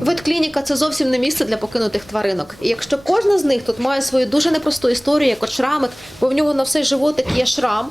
Ветклініка це зовсім не місце для покинутих тваринок. І якщо кожна з них тут має свою дуже непросту історію, як от шрамик, бо в нього на все животик є шрам.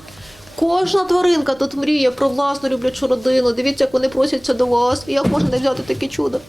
Кожна тваринка тут мріє про власну люблячу родину. Дивіться, як вони просяться до вас. І як можна не взяти таке чудо?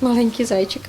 Маленький зайчик.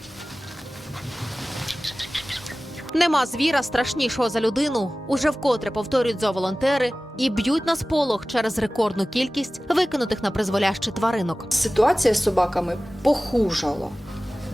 Нема звіра страшнішого за людину. Уже вкотре повторюють зооволонтери і б'ють на сполох через рекордну кількість викинутих на призволяще тваринок. Ситуація з собаками похужала.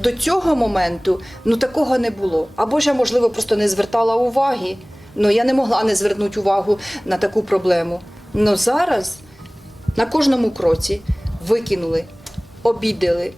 До цього моменту ну такого не було. Або ж я, можливо, просто не звертала уваги. Ну я не могла не звернути увагу на таку проблему. Ну зараз на кожному кроці викинули, обідали.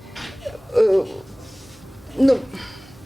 Е, ну,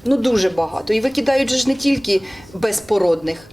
ну дуже багато. І викидають же ж не тільки безпородних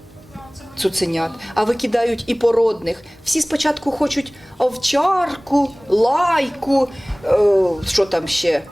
цуценят, а викидають і породних. Всі спочатку хочуть овчарку, лайку, е, що там ще?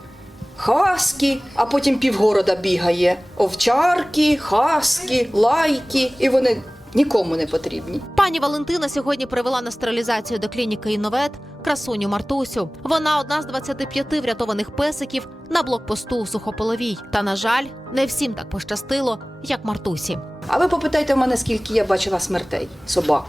Хаски, а потім півгорода бігає. Овчарки, хаски, лайки, і вони нікому не потрібні. Пані Валентина сьогодні привела на стерилізацію до клініки Інновет красуню Мартусю. Вона одна з 25 врятованих песиків на блокпосту у Сухополовій. Та на жаль, не всім так пощастило, як Мартусі. А ви попитайте в мене, скільки я бачила смертей собак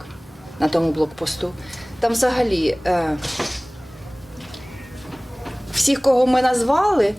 на тому блокпосту. Там взагалі е, всіх, кого ми назвали,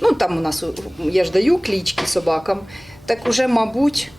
ну там у нас я ж даю клічки собакам, так уже, мабуть,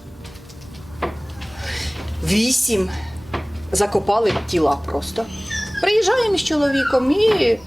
вісім закопали тіла просто. Приїжджаємо з чоловіком і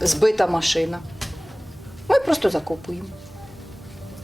збита машина. Ми просто закопуємо.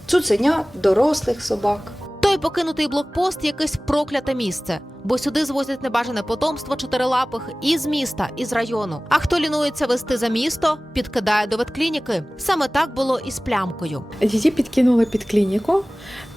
Цуценя, дорослих собак. Той покинутий блокпост якесь прокляте місце, бо сюди звозять небажане потомство чотирилапих і з міста, і з району. А хто лінується вести за місто, підкидає до ветклініки. Саме так було і з плямкою. Її підкинули під клініку,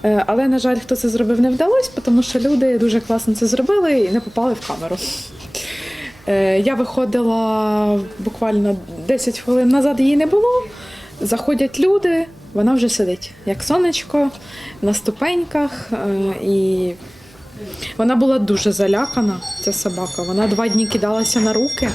е, але, на жаль, хто це зробив, не вдалося, тому що люди дуже класно це зробили і не попали в камеру. Е, Я виходила буквально 10 хвилин назад, її не було. Заходять люди, вона вже сидить, як сонечко, на ступеньках. е, І вона була дуже залякана, ця собака. Вона два дні кидалася на руки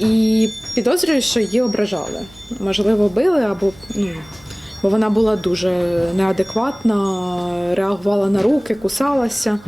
і підозрюю, що її ображали. Можливо, били або ну, бо вона була дуже неадекватна, реагувала на руки, кусалася.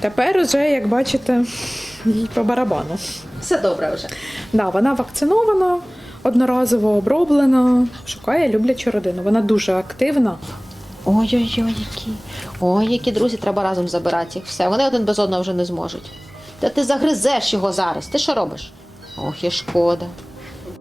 Тепер вже, як бачите, їй по барабану. Все добре вже. Да, вона вакцинована, одноразово оброблена, шукає люблячу родину. Вона дуже активна. Ой-ой-ой, які. Ой, які друзі, треба разом забирати їх. Все, вони один без одного вже не зможуть. Та ти загризеш його зараз. Ти що робиш? Ох, і шкода.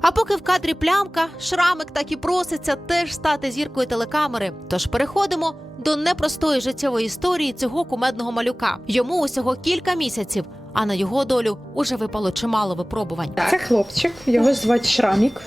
А поки в кадрі плямка, шрамик так і проситься теж стати зіркою телекамери. Тож переходимо до непростої життєвої історії цього кумедного малюка. Йому усього кілька місяців, а на його долю уже випало чимало випробувань. Це хлопчик, його звати Шрамік.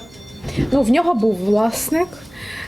Ну, в нього був власник.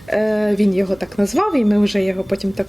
е, Він його так назвав, і ми вже його потім так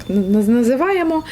називаємо.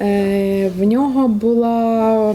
Е, В нього була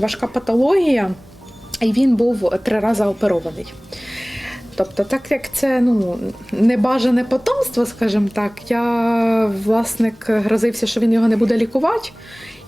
важка патологія, і він був три рази оперований. Тобто, так як це ну, небажане потомство, скажімо так, я власник грозився, що він його не буде лікувати.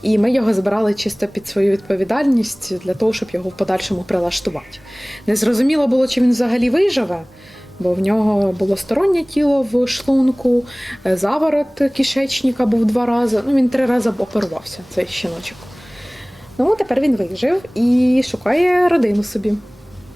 І ми його збирали чисто під свою відповідальність для того, щоб його в подальшому прилаштувати. Незрозуміло було, чи він взагалі виживе, бо в нього було стороннє тіло в шлунку, е, заворот кишечника був два рази. Ну, він три рази оперувався, цей щіночок. Ну, тепер він вижив і шукає родину собі.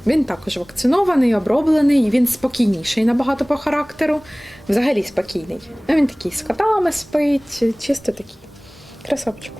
Він також вакцинований, оброблений, він спокійніший набагато по характеру. Взагалі спокійний. Ну, він такий з котами спить, чисто такий красавчик.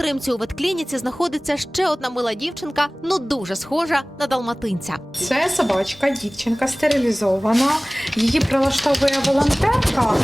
На перетримці у ветклініці знаходиться ще одна мила дівчинка, ну дуже схожа на далматинця. Це собачка, дівчинка стерилізована. Її прилаштовує волонтерка.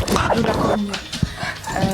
Е,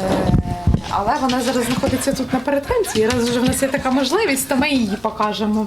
Але вона зараз знаходиться тут на перетримці. І раз вже в нас є така можливість, то ми її покажемо.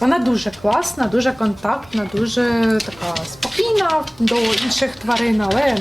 Вона дуже класна, дуже контактна, дуже така спокійна до інших тварин, але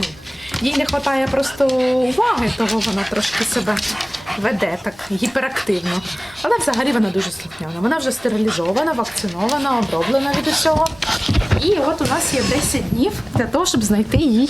їй не вистачає просто уваги, того вона трошки себе веде так гіперактивно. Але взагалі вона дуже слухняна. Вона вже стерилізована, вакцинована, оброблена від усього. І от у нас є 10 днів для того, щоб знайти їй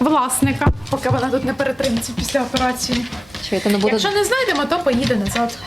власника, поки вона тут не перетримці після операції. Чуєте, не буде. Якщо не знайдемо, то поїде назад.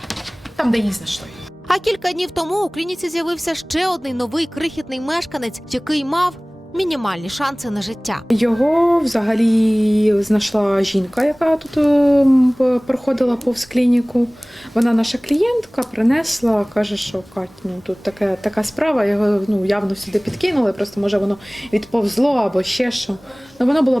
Там, де її знайшли. А кілька днів тому у клініці з'явився ще один новий крихітний мешканець, який мав мінімальні шанси на життя. Його взагалі знайшла жінка, яка тут ем, проходила повз клініку. Вона наша клієнтка, принесла, каже, що Кать, ну тут така, така справа, його ну, явно сюди підкинули, просто може воно відповзло або ще що. Ну воно було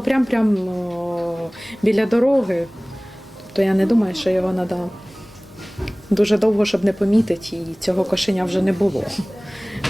прям-прям біля дороги. Тобто я не думаю, що його треба дуже довго, щоб не помітити, і цього кошеня вже не було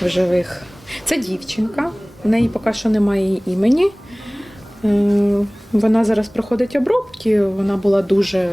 в живих. Це дівчинка, в неї поки що немає імені. Е, Вона зараз проходить обробки, вона була дуже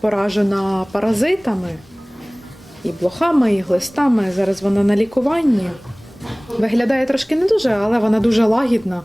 поражена паразитами, і блохами, і глистами. Зараз вона на лікуванні. Виглядає трошки не дуже, але вона дуже лагідна,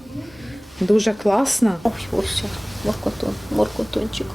дуже класна. Ой, ось моркотун, моркотунчик.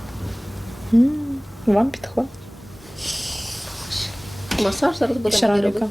Вам підходить. Масаж зараз буде Шараміка.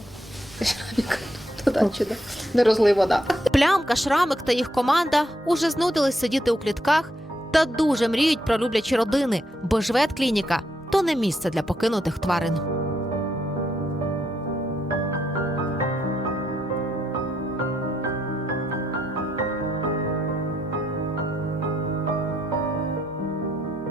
Шараміка. Туди чудо. Не розлий вода. Плямка, шрамик та їх команда уже знудились сидіти у клітках та дуже мріють про люблячі родини, бо жвет клініка то не місце для покинутих тварин.